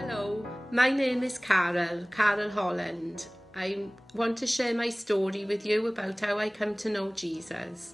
Hello, my name is Carol, Carol Holland. I want to share my story with you about how I come to know Jesus.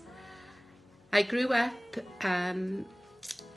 I grew up um,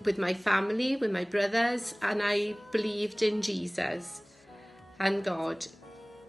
with my family, with my brothers, and I believed in Jesus and God,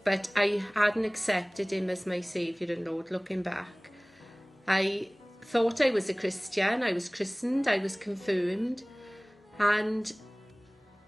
but I hadn't accepted Him as my Saviour and Lord looking back. I thought I was a Christian, I was christened, I was confirmed, and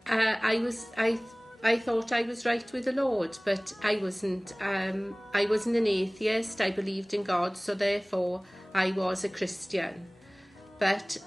uh, I was I I thought I was right with the Lord, but I wasn't. Um, I wasn't an atheist. I believed in God, so therefore I was a Christian. But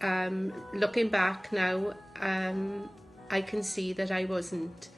um, looking back now, um, I can see that I wasn't.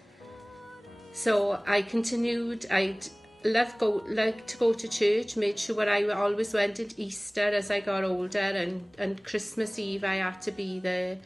So I continued. I'd love go like to go to church. Made sure I always went at Easter as I got older, and and Christmas Eve I had to be there.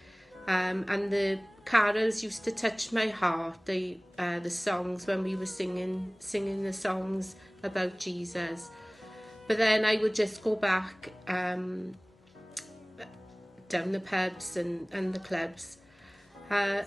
Um, and the carols used to touch my heart. The uh, the songs when we were singing singing the songs about Jesus. But then I would just go back um, down the pubs and, and the clubs. Uh,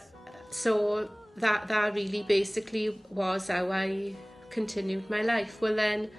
so that that really basically was how I continued my life. Well then,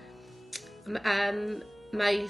um, my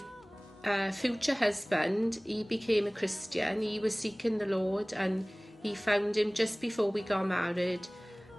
uh, future husband, he became a Christian. He was seeking the Lord and found him just before we got married.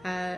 Uh,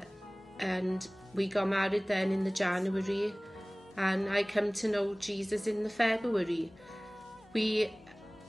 and we got married then in the January and I come to know Jesus in the February. We,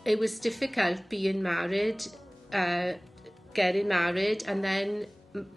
it was difficult being married, uh, getting married and then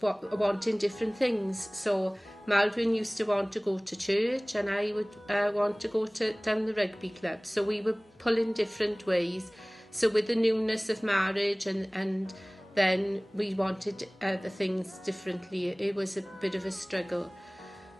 wanting different things. So Maldwyn used to want to go to church and I would uh, want to go to down the rugby club. So we were pulling different ways. So with the newness of marriage and, and then we wanted other things differently. It was a bit of a struggle.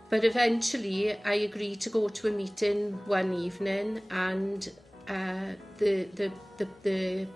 But eventually I agreed to go to a meeting one evening and uh, the, the, the, the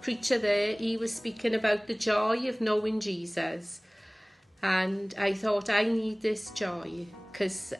preacher there, he was speaking about the joy of knowing Jesus. And I thought, I need this joy because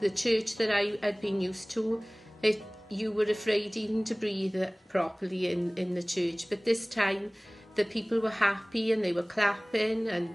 the church that I had been used to, it, you were afraid even to breathe properly in, in the church. But this time, the people were happy and they were clapping and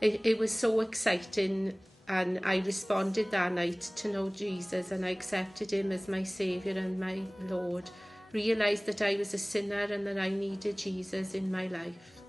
it, it was so exciting and I responded that night to know Jesus and I accepted him as my Saviour and my Lord. Realised that I was a sinner and that I needed Jesus in my life.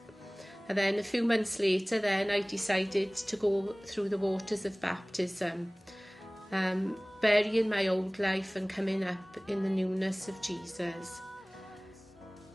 And then a few months later then I decided to go through the waters of baptism, um, burying my old life and coming up in the newness of Jesus.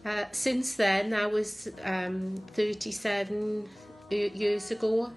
Uh, since then, I was um, 37 years ago.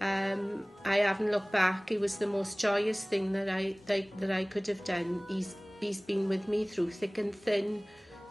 Um, I haven't looked back. It was the most joyous thing that I that, that I could have done. He's he's been with me through thick and thin,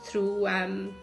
through um,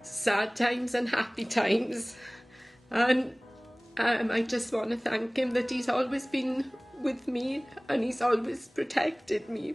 sad times and happy times, and um, I just want to thank him that he's always been with me and he's always protected me.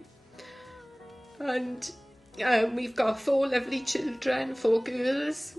And um, we've got four lovely children, four girls,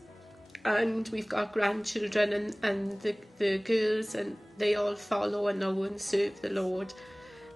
and we've got grandchildren, and, and the, the girls, and they all follow and know and serve the Lord.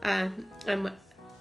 Um, and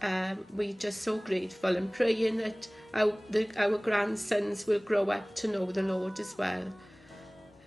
um, we're just so grateful and praying that our, the, our grandsons will grow up to know the Lord as well.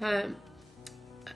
Um,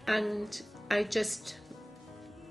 and I just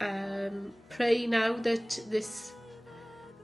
um, pray now that this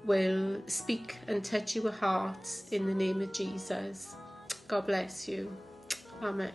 will speak and touch your hearts in the name of Jesus. God bless you. Amen.